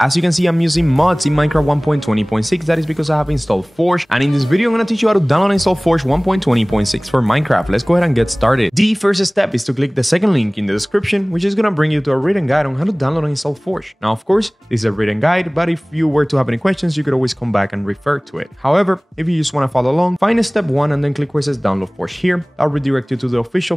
As you can see, I'm using mods in Minecraft 1.20.6. That is because I have installed Forge. And in this video, I'm going to teach you how to download and install Forge 1.20.6 for Minecraft. Let's go ahead and get started. The first step is to click the second link in the description, which is going to bring you to a written guide on how to download and install Forge. Now, of course, this is a written guide, but if you were to have any questions, you could always come back and refer to it. However, if you just want to follow along, find step one and then click where it says download Forge here. I'll redirect you to the official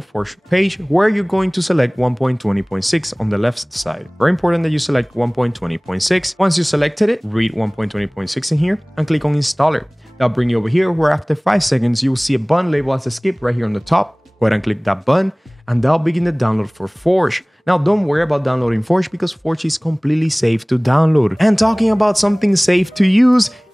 Forge page where you're going to select 1.20.6 on the left side. Very important that you select 1.20.6. Once you selected it, read 1.20.6 in here and click on installer. That'll bring you over here where after 5 seconds you'll see a button labeled as a skip right here on the top. Go ahead and click that button and that'll begin the download for Forge. Now don't worry about downloading Forge because Forge is completely safe to download. And talking about something safe to use,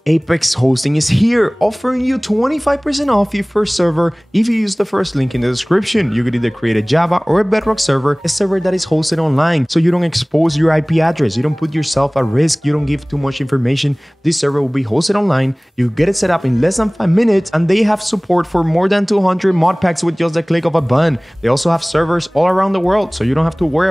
Apex Hosting is here, offering you 25% off your first server if you use the first link in the description. You could either create a Java or a Bedrock server, a server that is hosted online, so you don't expose your IP address, you don't put yourself at risk, you don't give too much information. This server will be hosted online, you get it set up in less than 5 minutes, and they have support for more than 200 mod packs with just a click of a button. They also have servers all around the world, so you don't have to worry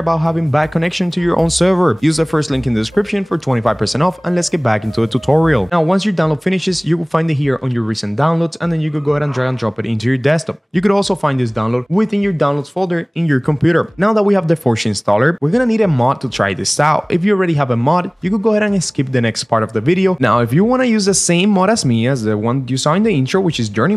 about having bad connection to your own server. Use the first link in the description for 25% off, and let's get back into the tutorial. Now, once your download finishes, you will find it here on your recent downloads and then you could go ahead and drag and drop it into your desktop. You could also find this download within your downloads folder in your computer. Now that we have the Forge installer, we're gonna need a mod to try this out. If you already have a mod, you could go ahead and skip the next part of the video. Now, if you wanna use the same mod as me, as the one you saw in the intro, which is Journey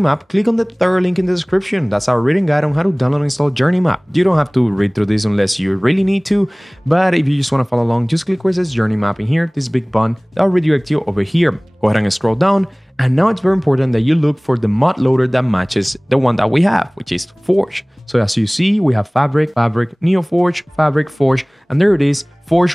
Map, click on the third link in the description. That's our written guide on how to download and install Journey Map. You don't have to read through this unless you really need to, but if you just wanna follow along, just click where it says Journey Map in here, this big button, that'll redirect you over here. Go ahead and scroll down and now it's very important that you look for the mod loader that matches the one that we have, which is Forge. So as you see, we have Fabric, Fabric, NeoForge, Fabric, Forge, and there it is, Forge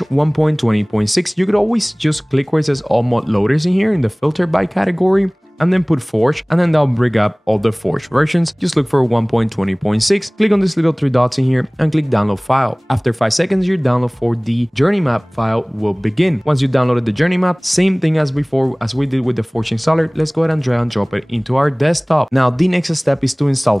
1.20.6. You could always just click where it says all mod loaders in here in the filter by category and then put Forge, and then that'll bring up all the Forge versions. Just look for 1.20.6, click on this little three dots in here, and click download file. After 5 seconds, your download for the journey map file will begin. Once you downloaded the journey map, same thing as before, as we did with the Forge installer, let's go ahead and drag and drop it into our desktop. Now, the next step is to install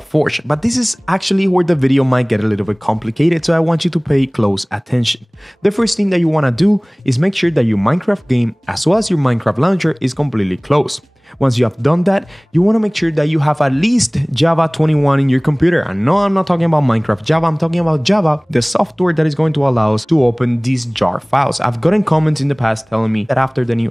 Forge, but this is actually where the video might get a little bit complicated, so I want you to pay close attention. The first thing that you want to do is make sure that your Minecraft game, as well as your Minecraft launcher, is completely closed. Once you have done that, you want to make sure that you have at least Java 21 in your computer. And no, I'm not talking about Minecraft Java, I'm talking about Java, the software that is going to allow us to open these jar files. I've gotten comments in the past telling me that after the new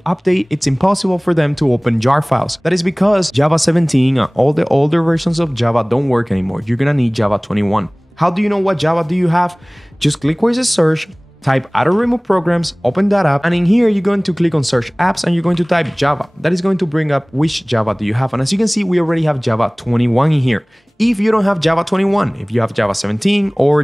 update, it's impossible for them to open jar files. That is because Java 17 and all the older versions of Java don't work anymore. You're gonna need Java 21. How do you know what Java do you have? Just click where it says search, type add or remove programs, open that up, and in here you're going to click on search apps and you're going to type Java. That is going to bring up which Java do you have. And as you can see, we already have Java 21 in here if you don't have Java 21. If you have Java 17 or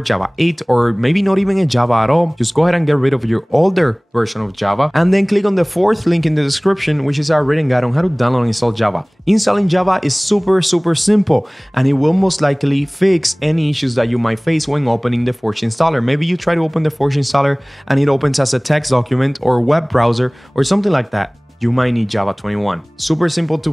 Java 8 or maybe not even a Java at all, just go ahead and get rid of your older version of Java and then click on the fourth link in the description, which is our written guide on how to download and install Java. Installing Java is super, super simple and it will most likely fix any issues that you might face when opening the Forge installer. Maybe you try to open the Forge installer and it opens as a text document or web browser or something like that you might need Java 21. Super simple to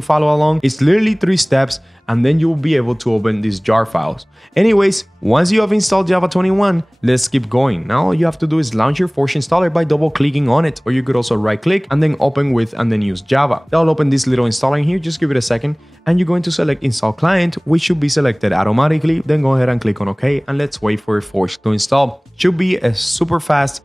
follow along. It's literally three steps and then you'll be able to open these jar files. Anyways, once you have installed Java 21, let's keep going. Now all you have to do is launch your Forge installer by double clicking on it, or you could also right click and then open with and then use Java. That'll open this little installer in here, just give it a second, and you're going to select install client, which should be selected automatically. Then go ahead and click on OK, and let's wait for Forge to install. Should be a super fast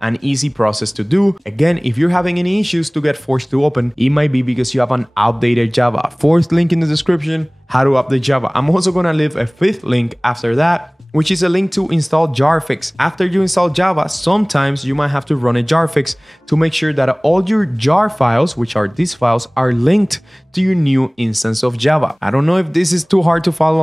and easy process to do. Again, if you're having any issues to get Forge to open, it might be because you have an outdated Java. Fourth link in the description, how to update Java. I'm also gonna leave a fifth link after that which is a link to install jarfix. After you install Java, sometimes you might have to run a jarfix to make sure that all your jar files, which are these files, are linked to your new instance of Java. I don't know if this is too hard to follow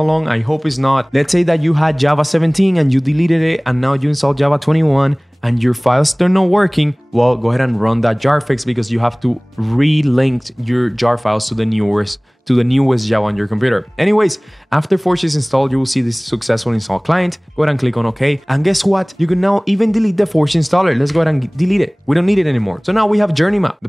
along. I hope it's not. Let's say that you had Java 17 and you deleted it and now you install Java 21 and your files still not working, well, go ahead and run that jar fix because you have to re-link your jar files to the newest to the newest Java on your computer. Anyways, after Forge is installed, you will see this successful install client. Go ahead and click on OK. And guess what? You can now even delete the Forge installer. Let's go ahead and delete it. We don't need it anymore. So now we have Journey Map. The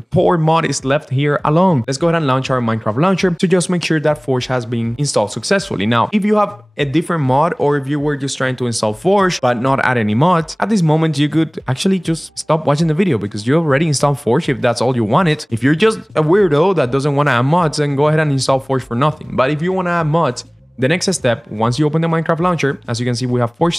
poor mod is left here alone. Let's go ahead and launch our Minecraft launcher to just make sure that Forge has been installed successfully. Now, if you have a different mod or if you were just trying to install Forge but not add any mods, at this moment you could actually just stop watching the video because you already installed Forge if that's all you wanted. If you're just a weirdo that doesn't want to add mods, then go ahead and install Forge for nothing. But if you want to add mods, the next step, once you open the Minecraft launcher, as you can see, we have Forge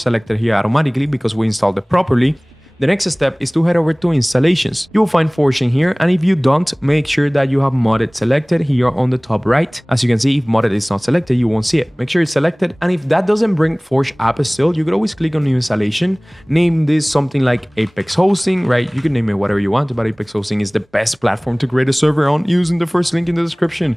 selected here automatically because we installed it properly. The next step is to head over to installations. You will find Forge in here and if you don't, make sure that you have modded selected here on the top right. As you can see, if modded is not selected, you won't see it. Make sure it's selected and if that doesn't bring Forge app still, you could always click on new installation. Name this something like Apex Hosting, right? You can name it whatever you want, but Apex Hosting is the best platform to create a server on using the first link in the description.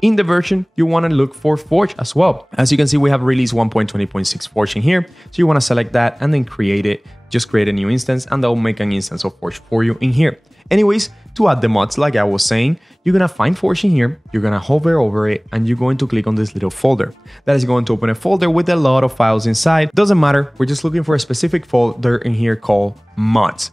In the version, you want to look for Forge as well. As you can see, we have release 1.20.6 Forge in here. So you want to select that and then create it just create a new instance and that will make an instance of Forge for you in here. Anyways, to add the mods, like I was saying, you're gonna find Forge in here, you're gonna hover over it, and you're going to click on this little folder. That is going to open a folder with a lot of files inside. Doesn't matter, we're just looking for a specific folder in here called mods.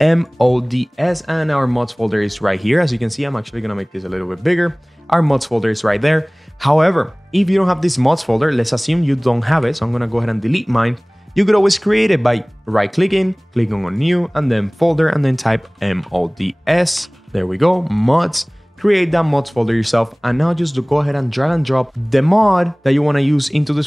M-O-D-S, and our mods folder is right here. As you can see, I'm actually gonna make this a little bit bigger. Our mods folder is right there. However, if you don't have this mods folder, let's assume you don't have it, so I'm gonna go ahead and delete mine you could always create it by right clicking, clicking on new, and then folder, and then type mods. There we go, mods. Create that mods folder yourself, and now just go ahead and drag and drop the mod that you want to use into this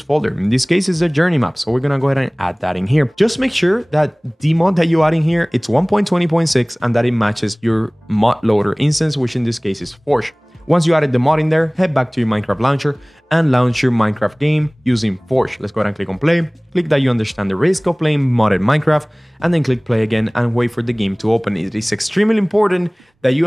folder. In this case, it's the journey map, so we're gonna go ahead and add that in here. Just make sure that the mod that you add in here, it's 1.20.6, and that it matches your mod loader instance, which in this case is Forge. Once you added the mod in there, head back to your Minecraft launcher and launch your Minecraft game using Forge. Let's go ahead and click on play. Click that you understand the risk of playing modded Minecraft and then click play again and wait for the game to open. It is extremely important that you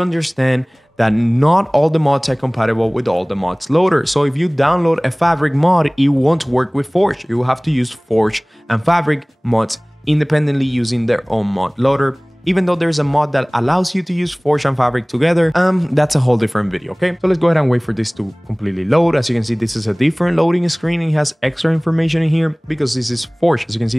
understand that not all the mods are compatible with all the mods loader. So if you download a Fabric mod, it won't work with Forge. You will have to use Forge and Fabric mods independently using their own mod loader even though there's a mod that allows you to use Forge and Fabric together, um, that's a whole different video, okay? So let's go ahead and wait for this to completely load. As you can see, this is a different loading screen. It has extra information in here because this is Forge. As you can see,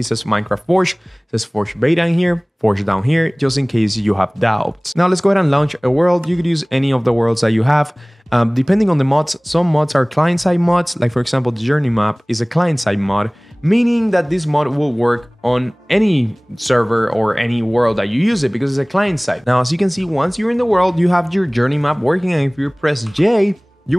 it says Minecraft Forge, it says Forge Beta in here, Forge down here, just in case you have doubts. Now let's go ahead and launch a world. You could use any of the worlds that you have. Um, depending on the mods, some mods are client-side mods, like for example, the journey map is a client-side mod, meaning that this mod will work on any server or any world that you use it because it's a client side. Now, as you can see, once you're in the world, you have your journey map working and if you press J, you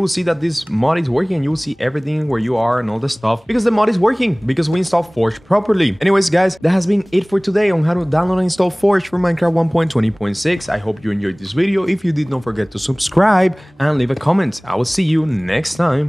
will see that this mod is working and you will see everything where you are and all the stuff because the mod is working because we installed Forge properly. Anyways, guys, that has been it for today on how to download and install Forge for Minecraft 1.20.6. I hope you enjoyed this video. If you did, don't forget to subscribe and leave a comment. I will see you next time.